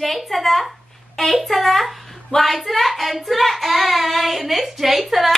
J to the A to the Y to the N to the A. And it's J to the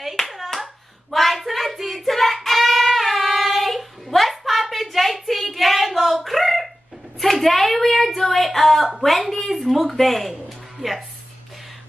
A to the Y to the D to the A. What's poppin', JT gang? Today we are doing a Wendy's mukbang. Yes.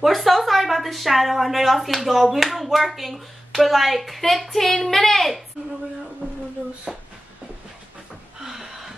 We're so sorry about the shadow. I know y'all see y'all. We've been working for like 15 minutes. I don't know, we got one of those.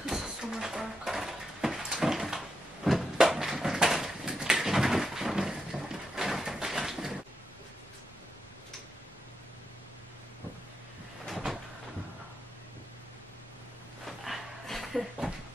This is so much work.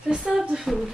The food.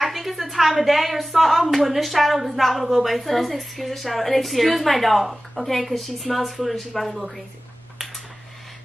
I think it's the time of day or something when this shadow does not want to go away. So So, just excuse the shadow and excuse my dog, okay? Because she smells food and she's about to go crazy.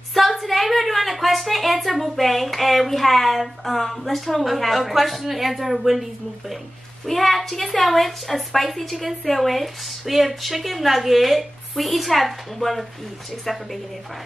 So today we're doing a question and answer mukbang, and we have um, let's tell them what we have. a question and answer Wendy's moving. We have chicken sandwich, a spicy chicken sandwich. We have chicken nuggets, We each have one of each, except for bacon and fries.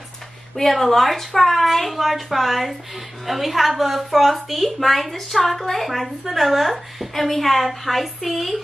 We have a large fry. two large fries, and we have a frosty. Mine is chocolate, Mine is vanilla. and we have Hi-C.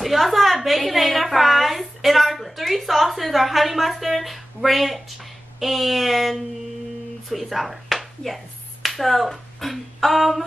We also have bacon, Bacon and and fries. fries. And our three sauces are honey mustard, ranch, and sweet and sour. Yes. So Um,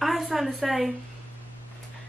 I have something to say.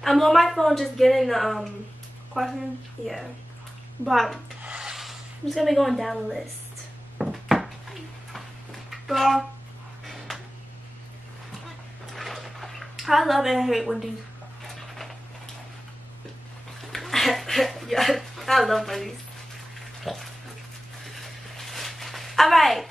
I'm on my phone, just getting the um. questions. Yeah, but I'm just gonna be going down the list. Girl, I love and hate Wendy's. yeah, I love Wendy's. All right.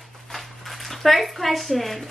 First question.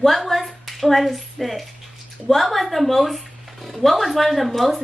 What was? Oh, I just spit. What was the most? What was one of the most?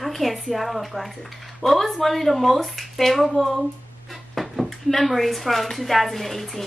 I can't see. I don't have glasses. What was one of the most favorable memories from 2018?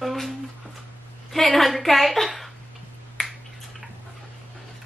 Um, Hitting 100k.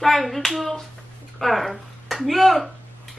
sorry, did you? Uh, Yeah,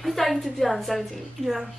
we started 2017. yeah.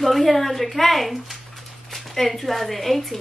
But we hit 100k in 2018.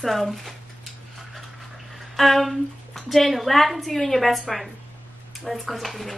So, um, Jayna, what happened to you and your best friend? Let's go to the me.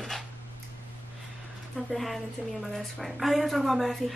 Nothing happened to me and my best friend. I ain't talking about Maxie.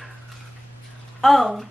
Oh,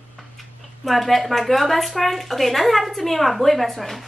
my be- my girl best friend. Okay, nothing happened to me and my boy best friend.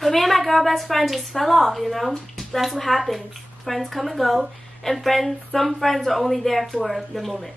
But me and my girl best friend just fell off. You know, that's what happens. Friends come and go, and friends. Some friends are only there for the moment.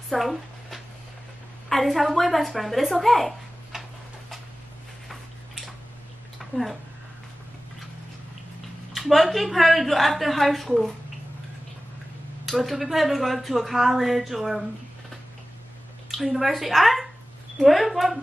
So, I just have a boy best friend, but it's okay. What do you plan to do after high school? What do we plan to go to a college or a university? I What? What?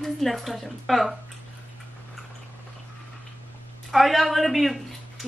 This is the next question. oh. Are y'all gonna be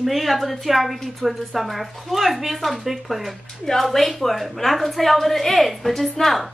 meeting up with the TRVP twins this summer? Of course, be some big plan. Y'all wait for it. We're not gonna tell y'all what it is, but just know.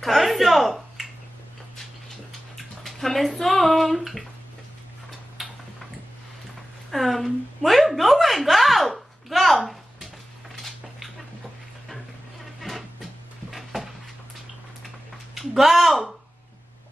Coming I soon. know. Coming soon. Um, What are you going? Go! Go! Go!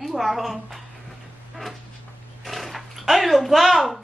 I'm going home. I need to go!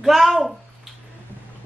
Go!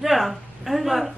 Yeah. To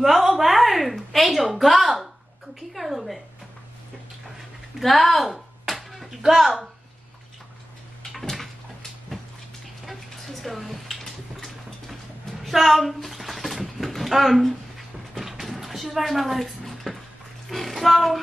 Go away! Angel, go. Go kick her a little bit. Go. Go! She's going. So, um, she's biting my legs. So,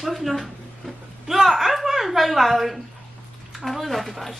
what's no? No, I just want to tell you guys, like, I really love you guys.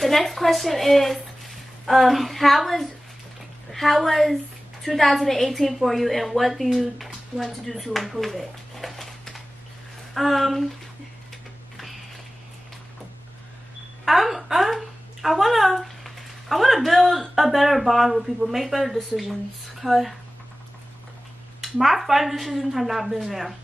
The next question is, um, how was how was 2018 for you, and what do you want to do to improve it? Um, I'm, I'm, I wanna, I wanna build a better bond with people, make better decisions. Cause my fun decisions have not been there.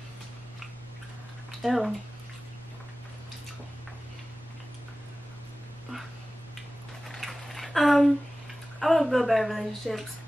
Ew. Um, I want to build better relationships.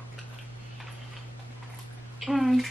Mm.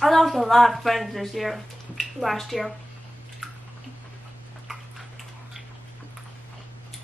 I lost a lot of friends this year. last year.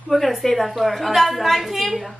We're gonna save that for uh, 2019? 2018, yeah.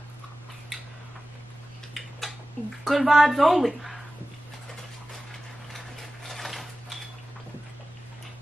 Good vibes only.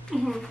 Mhm.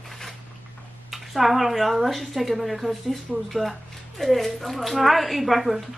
Sorry, hold on, y'all. Let's just take a minute because this food's good. It is. I'm hungry. I didn't eat breakfast.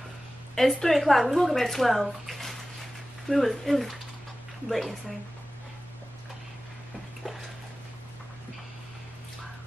It's three o'clock. We woke up at twelve. We was it was late yesterday.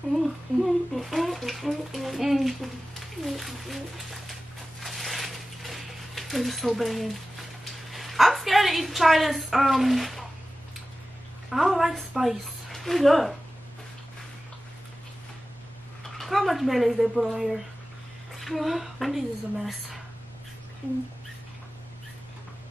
Mm, mm, mm, mm, mm, mm, mm. Mm. This is so banging. I'm scared to eat try this. Um, I don't like spice. It's good. How much mayonnaise they put on here. Wendy's is a mess. Mm.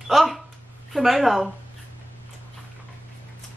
Oh, tomato.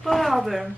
Put it out there.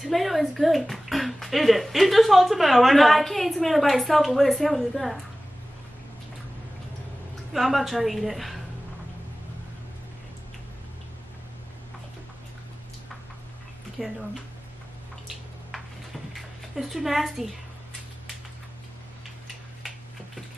Tomato is good. Eat it. Eat this whole tomato right no, now. I can't eat tomato by itself, but with a sandwich is good. Yeah, I'm about to try to eat it. Can't do it. It's too nasty.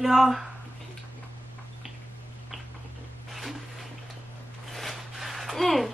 Y'all. Mm.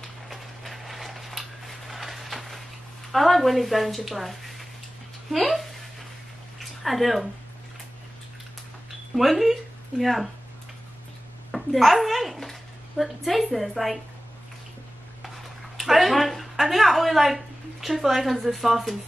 I like Wendy's better than Chick-fil-A. Hmm? I do. Wendy's? Yeah. This. I think But taste this, like. I think, I think I only like Chick-fil-A because of the sauces.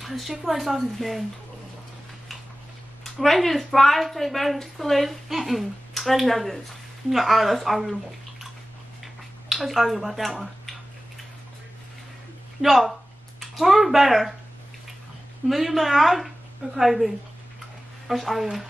Cause Chick-fil-A sauce is banned. Rangers fries taste better than Chick-fil-A. Mm-mm. And nuggets. No, uh, let's argue. Let's argue about that one. Yo, who's better? Nicki Minaj or Cardi B? Let's argue.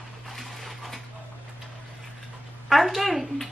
I think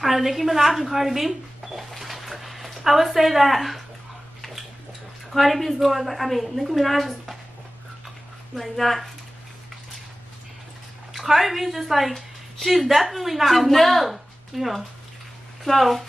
out of Nicki Minaj and Cardi B, I would say that Cardi B's going, like, I mean, Nicki Minaj is, like, not. Cardi B is just like she's definitely not. She's a one- no. Yeah. So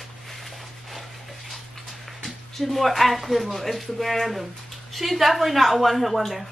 She's more active on Instagram and. she's definitely not a one-hit wonder.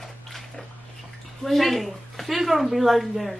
What She-? She's gonna be legendary.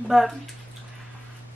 But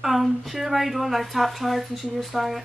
um, she's already doing like top charts and she just started.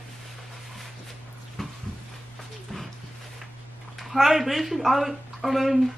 Cardi B, she's always, I mean,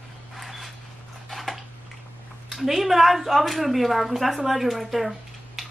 Nicki Minaj is always gonna be around because that's a legend right there.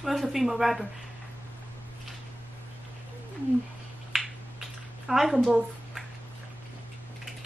That's a female rapper. Mm. I like them both.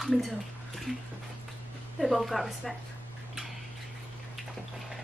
Me too. They both got respect.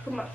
Come on.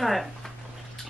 Alright.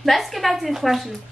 Let's get back to the questions.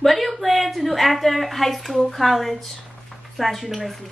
What do you plan to do after high school, college, slash university?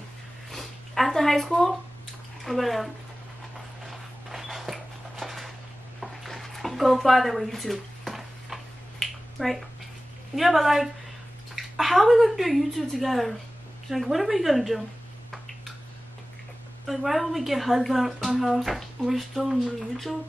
After high school, I'm gonna go farther with YouTube. Right? Yeah, but like, how are we gonna do YouTube together? Like, what are we gonna do? Like, right when we get husband on her, we're still doing YouTube.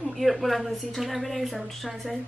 We're not gonna see each other every day. Is that what you're trying to say?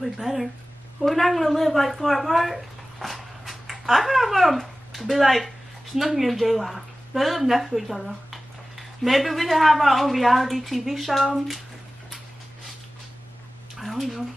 We better. We're not gonna live like far apart. I kind of um, be like Snooki and JWoww. They live next to each other. Maybe we can have our own reality TV show. I don't know.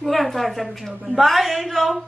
We're gonna start a separate channel. but- Bye, Angel.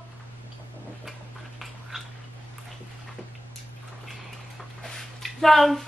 So,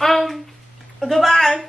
um, goodbye.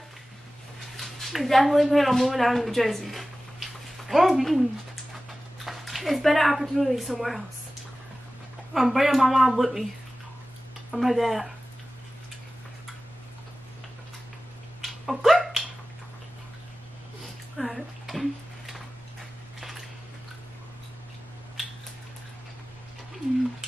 We definitely plan on moving out of New Jersey. Oh, mm. It's better opportunity somewhere else. I'm bringing my mom with me. And my dad. Okay. Alright.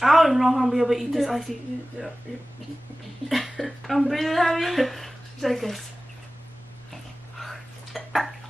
I don't even know if I'm gonna be able to eat this icy. I'm breathing heavy. like this.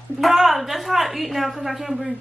No, that's how I eat now because I can't breathe.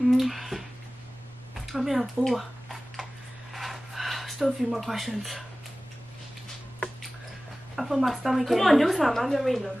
Mm. I'm being full. Still a few more questions. I put my stomach Come in. on, do something. I've been reading them.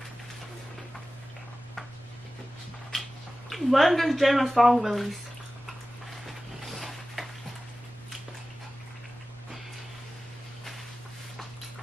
When does Jenna's song release?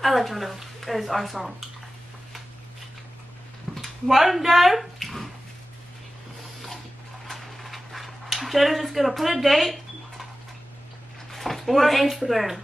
I let y'all know. It's our song. One day, Jenna's just gonna put a date On Instagram.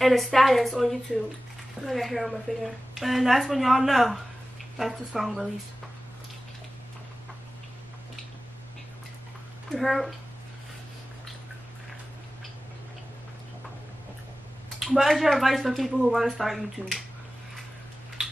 And a status on YouTube. I got hair on my finger. and that's when y'all know that's the song release. You heard? What is your advice for people who want to start YouTube?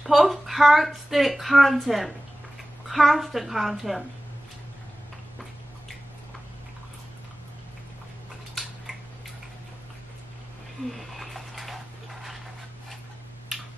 Post constant content. Constant content.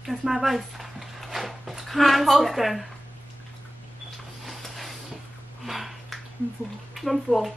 That's my advice. Constant. posting. I'm full. I'm full.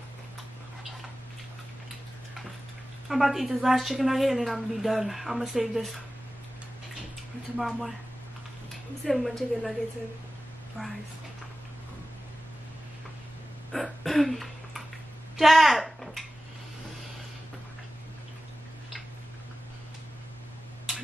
I'm about to eat this last chicken nugget and then I'm gonna be done. I'm gonna save this for tomorrow morning. I'm saving my chicken nuggets and fries. Dad.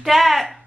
Dad.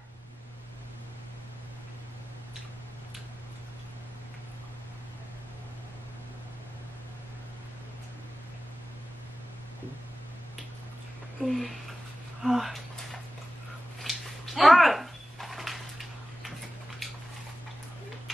Mm. Ah. Alright.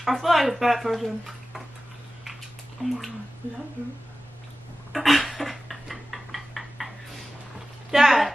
I feel like a fat person. Oh my god, is that burp? Dad.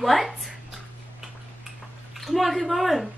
What? Come on, keep going.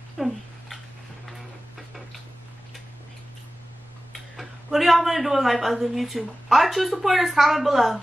What do y'all want to do in life other than YouTube? Our true supporters, comment below.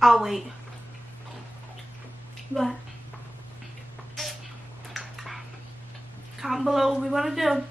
I'll wait. What? Comment below what we want to do.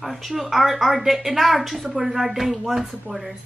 Our true, our, our day, and not our true supporters, our day one supporters.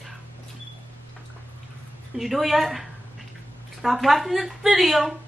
Did you do it yet? Stop watching this video.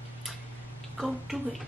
Go do it.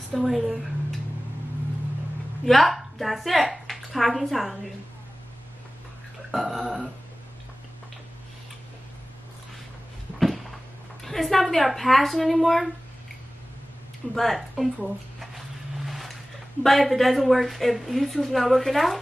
Still waiting. Yep, that's it. Cognitality. Uh, It's not really our passion anymore. But I'm full. but if it doesn't work, if YouTube's not working out,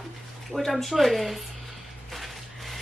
which I'm sure it is.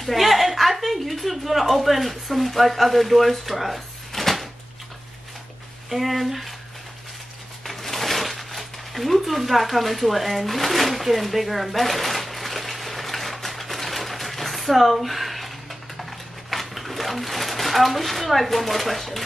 Yeah, and I think YouTube's gonna open some like other doors for us. And YouTube's not coming to an end. YouTube is getting bigger and better. So yeah. um, we should do like one more question.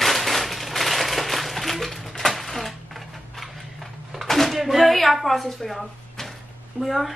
You We're gonna our process for y'all. We are.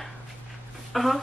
Uh huh.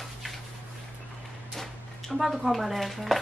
I'm about to call my dad first.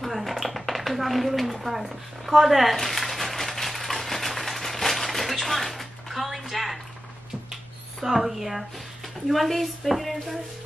Why? Because I'm giving him the prize. Call dad. So yeah. You want these bigger than first?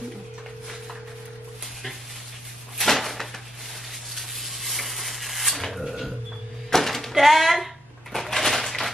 Dad,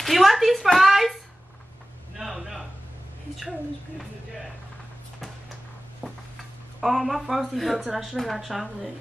do you want these fries? No, no. He's trying to lose weight. Oh, my frosty melted. I should have got chocolate.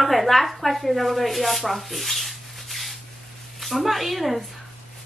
Okay, last question, then we're gonna eat our frosty. I'm not eating this.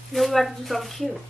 Then we're about to do something cute.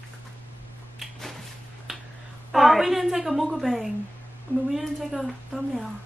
Oh, Alright. we didn't take a mukbang. I mean, we didn't take a thumbnail.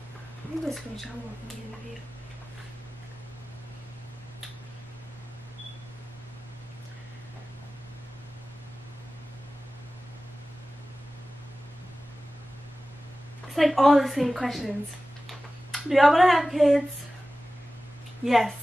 I'm just gonna try one for the interview. It's like all the same questions. Do y'all want to have kids? Yes.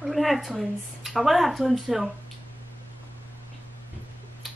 I'm gonna have twins. I want to have twins too.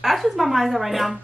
that's just my mindset right now.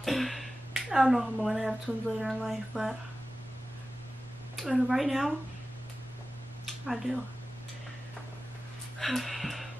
I don't know if I'm gonna have twins later in life, but right now, I do. I'm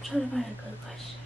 trying to find a good question.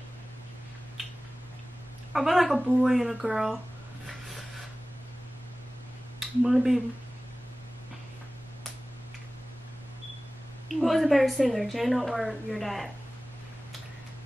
I've been like a boy and a girl. I'm gonna be. Who was a better singer, Jayna or your dad?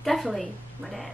Definitely my dad.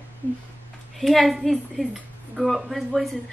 He has his his girl his voice is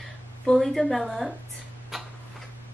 fully developed.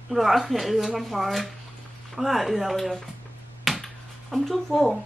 No, I can't eat this. I'm sorry. I gotta eat that later. I'm too full.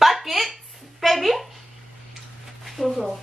Buckets, baby. Cool, cool.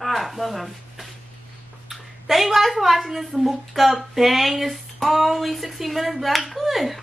Alright, welcome. Thank you guys for watching this mukbang. Only 16 minutes, but that's good.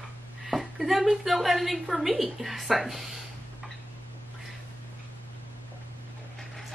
Because that means no editing for me. So,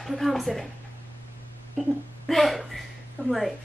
Look how I'm sitting. I'm like.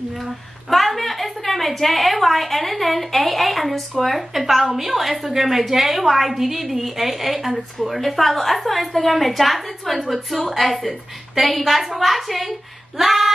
Yeah. Follow me on Instagram at J A Y N N N A A underscore. And follow me on Instagram at J-A-Y-D-D-D-A-A underscore. And follow us on Instagram at Johnston Twins with two S's. Thank you guys for watching. Love.